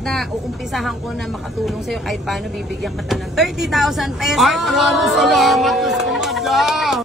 na uumpisahan ko na makatulong sa'yo kahit paano bibigyan kita ng 30,000 pesos. Ay, maraming salamat, Diyos ko, madam!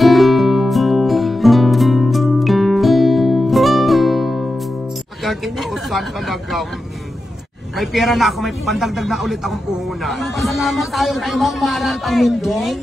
Nagkikiusan talaga. mm. May pera na ako, may pandagdag na ulit akong puhunan. Pasalamat tayo kay Ma'am Mara Tamundong.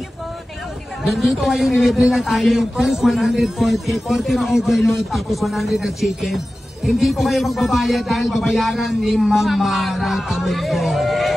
Nandito ngayon nilibre lang tayo yung first 140, 40 na overload tapos 100 na chicken. Hindi po kayo magbabayad dahil babayaran ni Ma'am Mara Tamundong.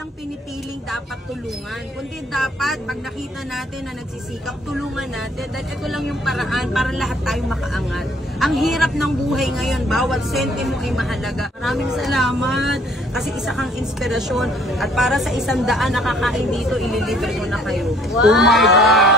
Walang pinipiling dapat tulungan. Kundi dapat pag nakita natin na nagsisikap, tulungan natin. Dahil ito lang yung paraan para lahat tayo makaangat. Ang hirap ng buhay ngayon, bawat sentimo ay mahalaga. Maraming salamat kasi isa kang inspirasyon at para sa isang daan nakakain dito, ililibre ko na kayo. Oh my God!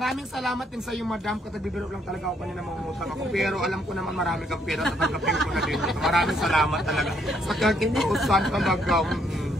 Maraming salamat din sa iyo, madam. Katagbibiro lang talaga ako kanina mangungutang ako. Pero alam ko naman marami kang pera. Tatanggapin ko na din. Maraming salamat talaga. Sa kakinuusan talaga. mm.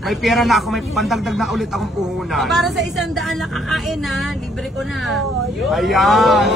May pera na ako, may pandagdag na ulit akong puhunan. Para sa isang daan nakakain na, libre ko na. Ayan.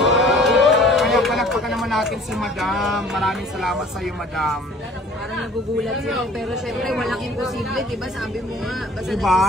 Kaya palagpakan naman natin si madam. Maraming salamat sa iyo, madam. Parang nagugulat sila. Pero syempre, walang imposible, di ba? Sabi mo nga, basta Diba?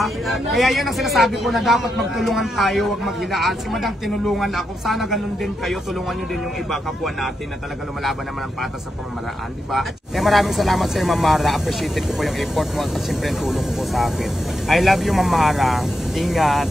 Kaya yun ang sinasabi ko na dapat magtulungan tayo, wag maghilaan. Si Madam tinulungan ako. Sana ganun din kayo, tulungan nyo din yung iba, kapwa natin na talaga lumalaban naman ang patas sa pamamaraan, di ba? Kaya maraming salamat sa iyo, Ma'am Mara. Appreciated ko po yung effort mo at siyempre yung tulong mo po sa akin. I love you, Ma'am Mara. Ingat.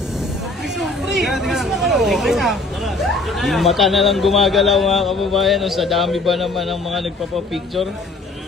Yung mata na lang gumagalaw mga kababayan, no, sa dami ba naman ang mga nagpapapicture.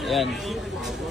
Yan.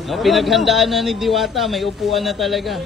No, pinaghandaan na ni Diwata, may upuan na talaga.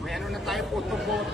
May ano na tayo, photo booth.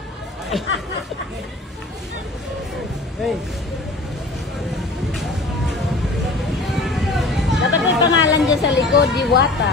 Dapat may pangalan dyan sa likod, Diwata.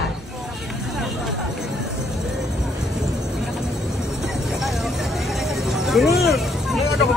Hey,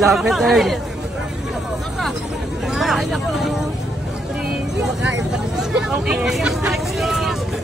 lapit eh.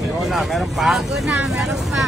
Yun na, meron pa. Bago na, meron pa.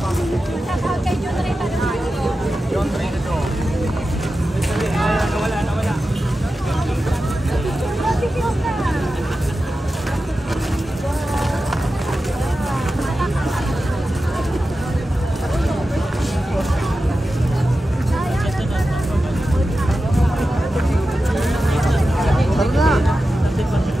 Tara na!